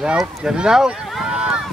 it out. Get it out.